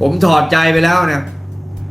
ผมถอดใจไปแล้วเนี่ย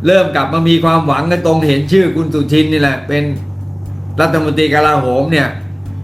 เริ่มกลับมามีความหวังกันตรงเห็นชื่อคุณสุทินนี่แหละ เป็นรัฐมนตรีกลาโหมเนี่ย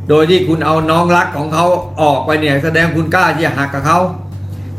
โดยที่คุณเอาน้องรักของเขาออกไปเนี่ย แสดงคุณกล้าที่จะหักกับเขา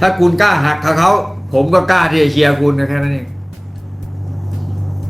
ถ้าคุณกล้าหักกับเขาผมก็กล้าที่จะเชียร์คุณนะแค่นั้นเอง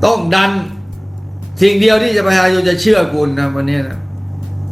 ต้องดันสิ่งเดียวที่จะประชาชนจะเชื่อคุณนะวันนี้นะ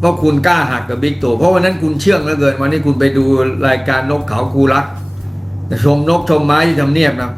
เพราะคุณกล้าหักกับบิ๊กตู่เพราะวันนั้นคุณเชื่องเหลือเกินวันนี้คุณไปดูรายการนกเขาคูรัก ชมนกชมไม้ที่ทำเนียบนะ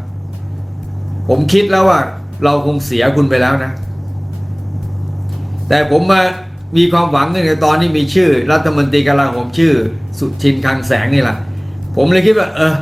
ผมคิดแล้วว่า เราคงเสียคุณไปแล้วนะ แต่ผมมามีความหวังในตอนที่มีชื่อ รัฐมนตรีกลาโหมชื่อ สุชินคังแสงนี่แหละผมเลยคิดว่า เออ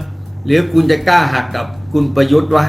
หรือคุณจะกล้าหักกับคุณประยุทธ์วะ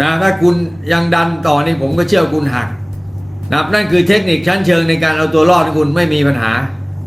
นะถ้าคุณยังดันต่อนี่ผมก็เชื่อคุณหักนะนั่นคือเทคนิคชั้นเชิงในการเอาตัวรอดของคุณไม่มีปัญหา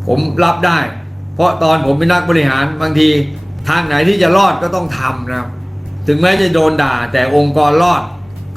ผมรับได้ เพราะตอนผมเป็นนักบริหารบางที ทางไหนที่จะรอดก็ต้องทำนะครับ ถึงแม้จะโดนด่า แต่องค์กรรอด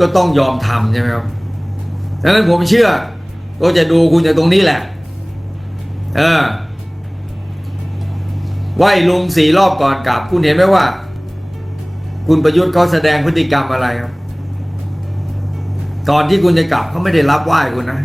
ก็ต้องยอมทำใช่ไหมครับดังนั้นผมเชื่อก็จะดูคุณจากตรงนี้แหละ เออไหวลุงสี่รอบก่อนกลับ คุณเห็นไหมว่า คุณประยุทธ์เขาแสดงพฤติกรรมอะไรครับ ตอนที่คุณจะกลับเขาไม่ได้รับไหว้คุณนะ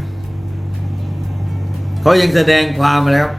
เขายังแสดงความอะไรครับ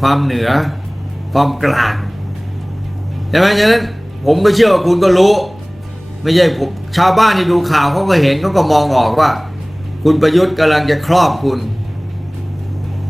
ความเหนือ ความกลางใช่ไหมฉะนั้นผมก็เชื่อว่าคุณก็รู้ ไม่ใช่ผมชาวบ้านที่ดูข่าวเขาก็เห็นเขาก็มองออกว่า คุณประยุทธ์กำลังจะครอบคุณ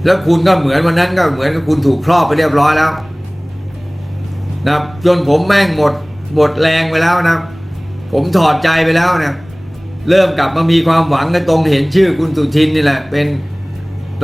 แล้วคุณก็เหมือนวันนั้นก็เหมือนกับคุณถูกครอบไปเรียบร้อยแล้วนะจนผมแม่งหมดหมดแรงไปแล้วนะ ผมถอดใจไปแล้วเนี่ยเริ่มกลับมามีความหวังกันตรงเห็นชื่อคุณสุทินนี่แหละ เป็น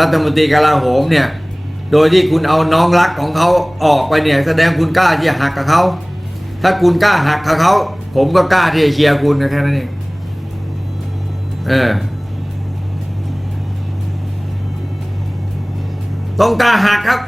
รัฐมนตรีกลาโหมเนี่ย โดยที่คุณเอาน้องรักของเขาออกไปเนี่ย แสดงคุณกล้าที่จะหักกับเขา ถ้าคุณกล้าหักกับเขา ผมก็กล้าที่จะเชียร์คุณแค่นั้นเอง เออ ต้องกล้าหักครับ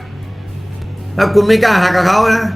ถ้าคุณไม่กล้าหักกับเขานะ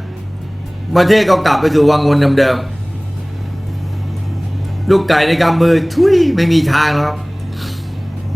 ประเทศก็กลับไปสู่วังวนเดิมๆลูกไก่ในกำมือทุยไม่มีทางหรอกครับ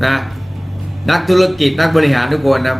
นะนักธุรกิจนักบริหารทุกคนนะ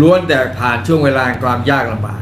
ล้วนแต่ผ่านช่วงเวลาความยากลำบาก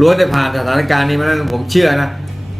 ล้วนแต่ผ่านสถานการณ์นี้มาแล้วผมเชื่อนะ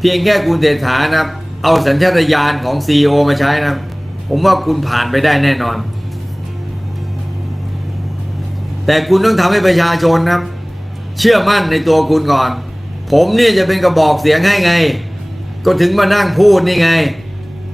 เพียงแค่คุณเศรษฐานะเอาสัญชาตญาณของซีอมาใช้นะ ผมว่าคุณผ่านไปได้แน่นอน แต่คุณต้องทำให้ประชาชนนะเชื่อมั่นในตัวคุณก่อน ผมเนี่ยจะเป็นกระบอกเสียงให้ไง ก็ถึงมานั่งพูดนี่ไง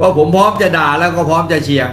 ว่าผมพร้อมจะด่าแล้วก็พร้อมจะเชียร์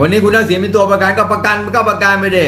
วันนี้คุณทักษิณเป็นตัวประกันก็ประกันก็ประกันไปเด็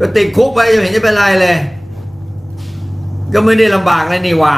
ก็ติดคุกไปจะเห็นจะเป็นไรเลย ก็ไม่ได้ลำบากเลยนี่ว่า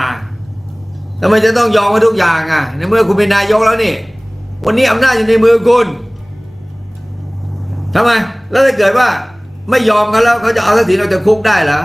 ทำไมจะต้องยอมกับทุกอย่างอะในเมื่อคุณเป็นนายกแล้วนี่ วันนี้อำนาจอยู่ในมือคุณทำไม แล้วถ้าเกิดว่า ไม่ยอมกันแล้วเขาจะเอาทักษิณเราจะคุกได้เหรอ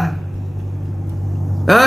ฮะ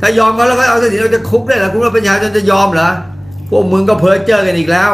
ถ้ายอมกันแล้วเขาเอาทักษิณเราจะคุกได้เหรอคุณว่าประชาชนจะยอมเหรอพวกมึงก็เพ้อเจ้อกันอีกแล้ว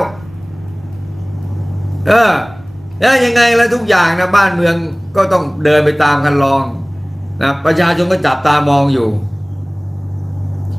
เออแล้วยังไงแล้วทุกอย่างนะบ้านเมืองก็ต้องเดินไปตามคันลองนะประชาชนก็จับตามองอยู่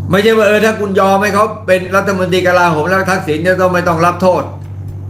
ไม่ใช่ว่าเออถ้าคุณยอมให้เขาเป็นรัฐมนตรีกลาโหมแล้วทักษิณจะต้องไม่ต้องรับโทษ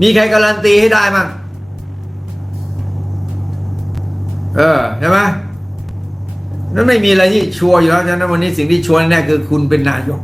มีใครการันตีให้ได้มั้งเออใช่ไหมนั่นไม่มีอะไรที่ชัวร์อยู่แล้วฉะนั้นวันนี้สิ่งที่ชัวร์แน่คือคุณเป็นนายก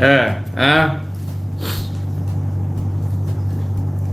เอออะ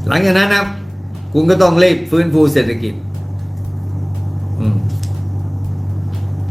หลังจากนั้นนะคุณก็ต้องรีบฟื้นฟูเศรษฐกิจ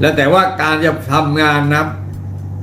แล้วแต่ว่าการจะทำงานนะ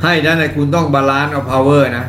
ให้นั้นนคุณต้องบาลานซ์เอา power นะ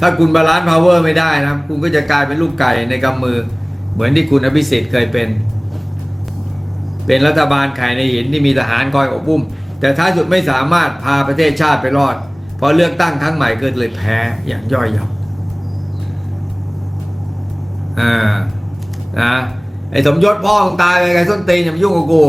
ถ้าคุณบาลานซ์ power ไม่ได้นะ คุณก็จะกลายเป็นลูกไก่ในกำมือ เหมือนที่คุณอภิสิทธิ์เคยเป็น เป็นรัฐบาลไข่ในหินที่มีทหารคอยอบอุ้ม แต่ท้ายสุดไม่สามารถพาประเทศชาติไปรอด พอเลือกตั้งครั้งใหม่เกิดเลยแพ้อย่างย่อยยับ อ่านะไอ้สมยศพ่อของตายไปไงส้นตีนอย่ามายุ่งกับกู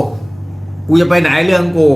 กูจะไปไหนเรื่องกู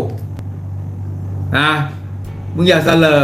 นะมึงอย่าเสลอ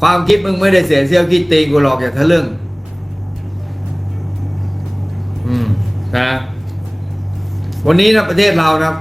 ความคิดมึงไม่ได้เสียเสี้ยวคิดตีกูหรอกอย่าทะลึ่งอืมนะวันนี้นะประเทศเรานะ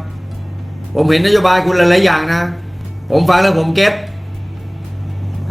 ผมเห็นนโยบายคุณหลายๆอย่างนะ ผมฟังแล้วผมเก็ต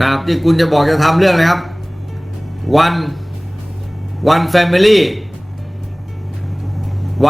นะครับที่คุณจะบอกจะทำเรื่องอะไรครับ วัน one family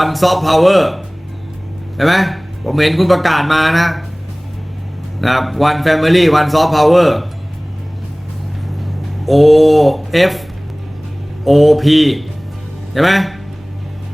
one soft power เห็นไหมผมเห็นคุณประกาศมานะนะครับ One Family One Soft Power O F O P ใช่ไหม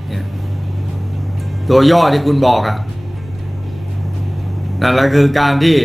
เนี่ยตัวย่อที่คุณบอกอะ่ะนั่นแหละคือการที่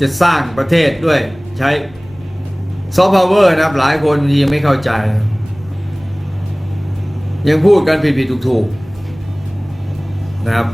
จะสร้างประเทศด้วยใช้ซอฟต์พาวเวอร์นะครับ หลายคนยังไม่เข้าใจ ยังพูดกันผิดๆถูกๆนะครับ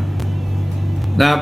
นะครับ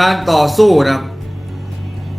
การต่อสู้นะครับ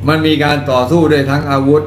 มันมีการต่อสู้ด้วยทั้งอาวุธ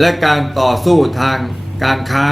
และการต่อสู้ทางการค้า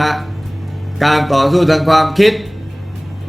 การต่อสู้ทางความคิด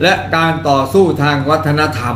และการต่อสู้ทางวัฒนธรรม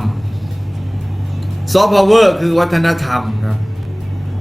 ซอฟต์พาวเวอร์คือวัฒนธรรมนะ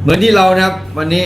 เหมือนที่เรานะครับวันนี้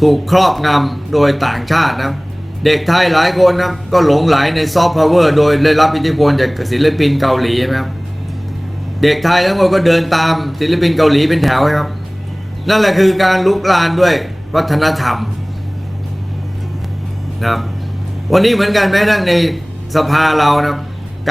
ถูกครอบงำโดยต่างชาตินะ เด็กไทยหลายคนนะครับก็หลงไหลในซอฟต์พาวเวอร์โดยได้รับอิทธิพลจากศิลปินเกาหลีใช่ไหมครับ เด็กไทยทั้งหมดก็เดินตามศิลปินเกาหลีเป็นแถวครับ นั่นแหละคือการลุกลานด้วยวัฒนธรรมนะครับวันนี้เหมือนกันแม้ทั้งในสภาเรานะครับ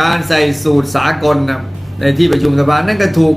การใส่สูตรสากลนะครับในที่ประชุมสภานั่นก็ถูก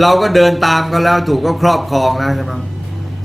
เราก็เดินตามกันแล้วถูกก็ครอบครองแล้วใช่ไหม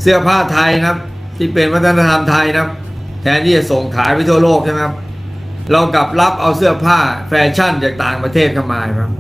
เสื้อผ้าไทยนะครับ ที่เป็นวัฒนธรรมไทยนะครับ ทนที่จะส่งขายไปทั่วโลกใช่ไหมครับเรากลับรับเอาเสื้อผ้าแฟชั่นจากต่างประเทศเข้ามาครับ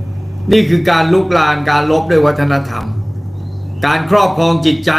นี่คือการลุกลานการลบด้วยวัฒนธรรม การครอบครองจิตใจ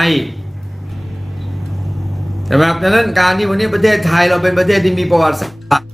ใช่ไหมครับดังนั้นการที่วันนี้ประเทศไทยเราเป็นประเทศที่มีประวัติศาส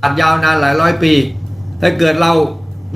ตร์ยาวนานหลายร้อยปี ถ้าเกิดเรา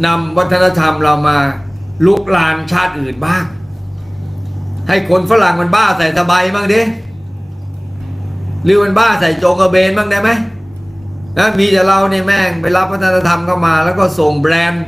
นำวัฒนธรรมเรามาลุกลานชาติอื่นบ้าง ให้คนฝรั่งมันบ้าใส่สบายบ้างดิ หรือมันบ้าใส่โจงกระเบนบ้างได้ไหมนะมีแต่เราเนี่ยแม่งไปรับวัฒนธรรมเข้ามา แล้วก็ส่งแบรนด์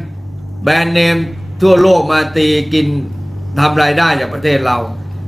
แบรนด์เนมทั่วโลกมาตีกินทำรายได้จากประเทศเรา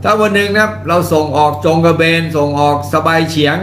ถ้าวันหนึ่งนะครับเราส่งออกจงกระเบน ส่งออกสบายเฉียง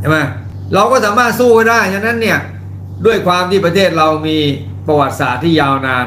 ใช่ไหมเราก็สามารถสู้ได้ฉะนั้นเนี่ยด้วยความที่ประเทศเรามีประวัติศาสตร์ที่ยาวนาน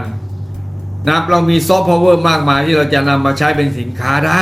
นะครับเรามีซอฟต์พาวเวอร์มากมายที่เราจะนำมาใช้เป็นสินค้าได้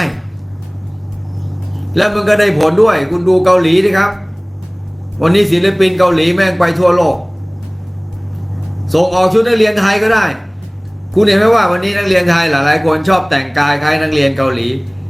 แล้วมันก็ได้ผลด้วย คุณดูเกาหลีดิครับ วันนี้ศิลปินเกาหลีแม่งไปทั่วโลก ส่งออกชุดนักเรียนไทยก็ได้ คุณเห็นไหมว่าวันนี้นักเรียนไทยหลายๆคนชอบแต่งกายคล้ายนักเรียนเกาหลี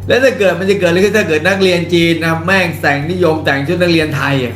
แล้วถ้าเกิดมันจะเกิดอะไรขึ้นถ้าเกิดนักเรียนจีนนะแม่งแต่งนิยมแต่งชุดนักเรียนไทยอะ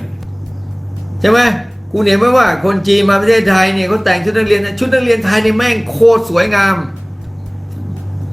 ใช่ไหมคุณเห็นไหมว่าคนจีนมาประเทศไทยเนี่ยเขาแต่งชุดนักเรียนชุดนักเรียนไทยเนี่แม่งโคตรสวยงาม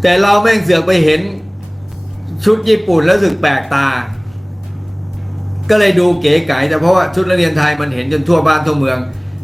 แต่เราแม่งเสือกไปเห็น ชุดญี่ปุ่นแล้วรู้สึกแปลกตา ก็เลยดูเก๋ไก๋แต่เพราะว่าชุดนักเรียนไทยมันเห็นจนทั่วบ้านทั่วเมือง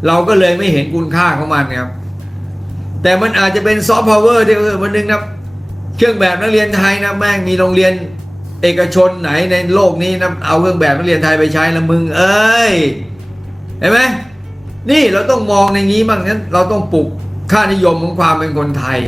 เราก็เลยไม่เห็นคุณค่าของมันครับ แต่มันอาจจะเป็นซอฟต์พาวเวอร์ที่วันหนึงนะเครื่องแบบนักเรียนไทยนะแม่งมีโรงเรียนเอกชนไหนในโลกนี้นะเอาเครื่องแบบนักเรียนไทยไปใช้ละมึง เอ้ยเห็นไหมนี่เราต้องมองในนี้บ้างนั้นเราต้องปลุกค่านิยมของความเป็นคนไทย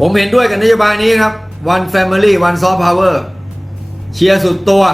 ผมเห็นด้วยกับนโยบายนี้ครับ one family one soft power เชียร์สุดตัว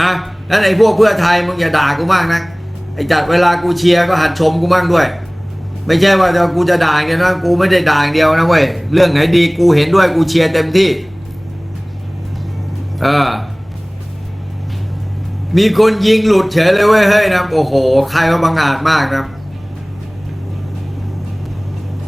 นะแล้วไอ้พวกเพื่อไทยมึงอย่าด่ากูมากนะไอ้จัดเวลากูเชียร์ก็หัดชมกูมั่งด้วย ไม่ใช่ว่าจะกูจะด่าอย่างเดียวนะกูไม่ได้ด่าอย่างเดียวนะเว้ยเรื่องไหนดีกูเห็นด้วยกูเชียร์เต็มที่เออมีคนยิงหลุดเฉยเลยเว้ยเฮ้ยนะโอ้โห ใครมาบังอาจมากนะ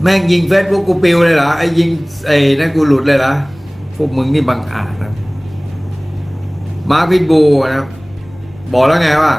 แม่งยิงเฟซบุ๊กกูปิวเลยเหรอไอ้ยิงไอ้นั่นกูหลุดเลยเหรอ วกมึงนี่บังอาจนะมาร์คพิทบูนะครับ บอกแล้วไงว่า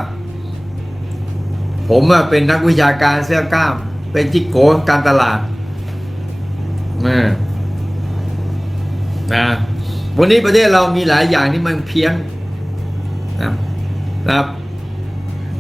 ผมเป็นนักวิชาการเสื้อกล้าม เป็นจิกโกการตลาดนะนะวันนี้ประเทศเรามีหลายอย่างที่มันเพี้ยนนะครับ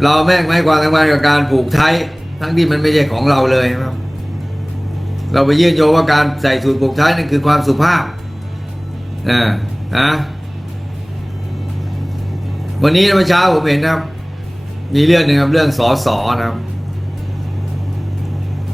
เราแม่งไม่ให้ความสำคัญกับการผูกไทย ทั้งที่มันไม่ใช่ของเราเลยครับ เราไปยื่นโยว่าการใส่สูตรผูกไทยนั่นคือความสุภาพ อ่านะวันนี้เมื่อเช้าผมเห็นนะครับ มีเรื่องหนึ่งครับเรื่องสอสอนะครับ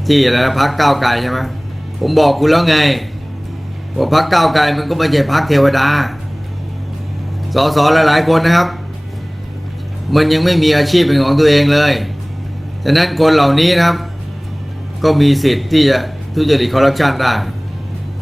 ที่อะไรนะพักก้าวไกลใช่ไหมผมบอกคุณแล้วไงว่าพักก้าวไกลมันก็ไม่ใช่พักเทวดาสอสอหลาย ๆ คนนะครับ มันยังไม่มีอาชีพเป็นของตัวเองเลยฉะนั้นคนเหล่านี้นะครับ ก็มีสิทธิ์ที่จะทุจริตคอร์รัปชันได้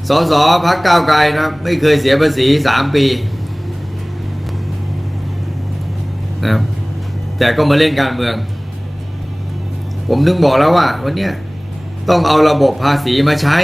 สสพักก้าวไกลนะครับไม่เคยเสียภาษีสามปีนะครับแต่ก็มาเล่นการเมือง ผมนึงบอกแล้วว่า วันนี้ต้องเอาระบบภาษีมาใช้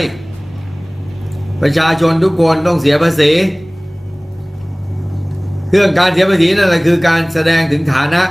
ประชาชนทุกคนต้องเสียภาษีเรื่องการเสียภาษีนั่นแหละคือการแสดงถึงฐานะ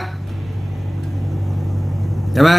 ใช่ไหม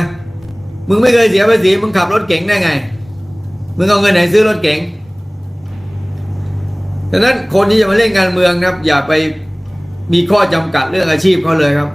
มึงไม่เคยเสียภาษีมึงขับรถเก๋งได้ไง มึงเอาเงินไหนซื้อรถเก๋ง ดังนั้นคนที่จะมาเล่นการเมืองนะครับ อย่าไปมีข้อจำกัดเรื่องอาชีพเขาเลยครับ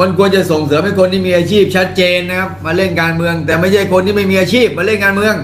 มันควรจะส่งเสริมให้คนที่มีอาชีพชัดเจนนะครับ มาเล่นการเมือง แต่ไม่ใช่คนที่ไม่มีอาชีพมาเล่นการเมือง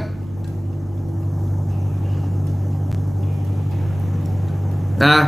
นะ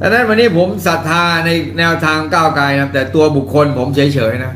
ดังนั้นวันนี้ผมศรัทธาในแนวทางก้าวไกลนะแต่ตัวบุคคลผมเฉยๆนะ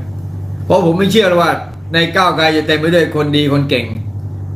เพราะผมไม่เชื่อว่าในก้าวไกลจะเต็มไปด้วยคนดีคนเก่ง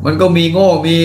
มันก็มีโง่มี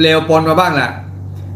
เลวปนมาบ้างแหละ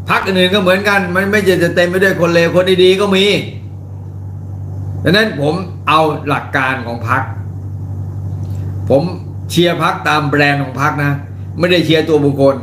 พักอื่นก็เหมือนกัน มันไม่ใช่จะเต็มไปด้วยคนเลวคนดีๆก็มีดังนั้นผมเอาหลักการของพัก ผมเชียร์พักตามแบรนด์ของพักนะ ไม่ได้เชียร์ตัวบุคคล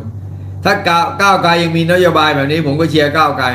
ถ้าก้าวก้าวไกลยังมีนโยบายแบบนี้ ผมก็เชียร์ก้าวไกล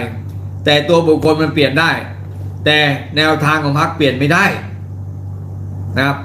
แต่ตัวบุคคลมันเปลี่ยนได้ แต่แนวทางของพรรคเปลี่ยนไม่ได้นะครับ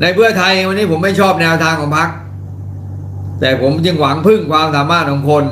ในเพื่อไทยวันนี้ผมไม่ชอบแนวทางของพรรคแต่ผมยังหวังพึ่งความสามารถของคน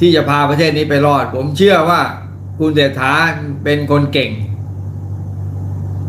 ที่จะพาประเทศนี้ไปรอด ผมเชื่อว่าคุณเศรษฐาเป็นคนเก่ง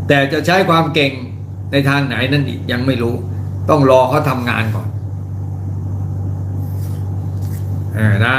แต่จะใช้ความเก่งในทางไหนนั่นอีกยังไม่รู้ ต้องรอเขาทำงานก่อนเออนะ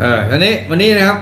เออทีนี้วันนี้นะครับ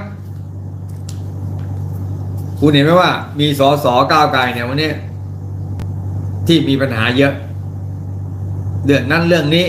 คุณเห็นไหมว่า มีสอสอก้าวไกลเนี่ยวันนี้ ที่มีปัญหาเยอะ เรื่องนั้นเรื่องนี้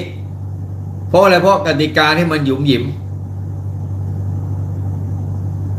เพราะอะไรเพราะกติกาที่มันหยุมหยิม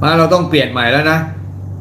มาเราต้องเปลี่ยนใหม่แล้วนะ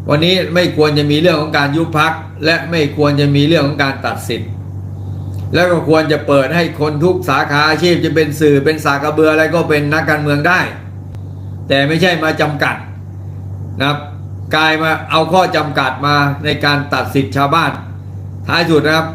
วันนี้ไม่ควรจะมีเรื่องของการยุบพัก และไม่ควรจะมีเรื่องของการตัดสิทธิ์แล้วก็ควรจะเปิดให้คนทุกสาขาอาชีพจะเป็นสื่อเป็นสากระเบืออะไรก็เป็นนักการเมืองได้ แต่ไม่ใช่มาจำกัดนะครับกลายมาเอาข้อจำกัดมาในการตัดสิทธิ์ชาวบ้านท้ายสุดนะครับ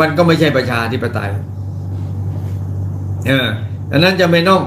มันก็ไม่ใช่ประชาธิปไตย ออดังนั้นจะไม่ต้อง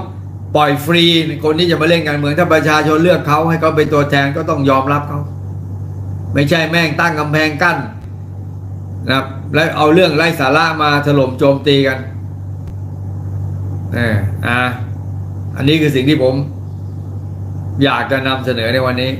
ปล่อยฟรีคนที่จะมาเล่นการเมืองถ้าประชาชนเลือกเขาให้เขาเป็นตัวแทนก็ต้องยอมรับเขาไม่ใช่แม่งตั้งกำแพงกั้นนะครับแล้วเอาเรื่องไร้สาระมาถล่มโจมตีกันเอออ่าอันนี้คือสิ่งที่ผม อยากจะนำเสนอในวันนี้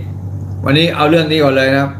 วันนี้เอาเรื่องนี้ก่อนเลยนะครับ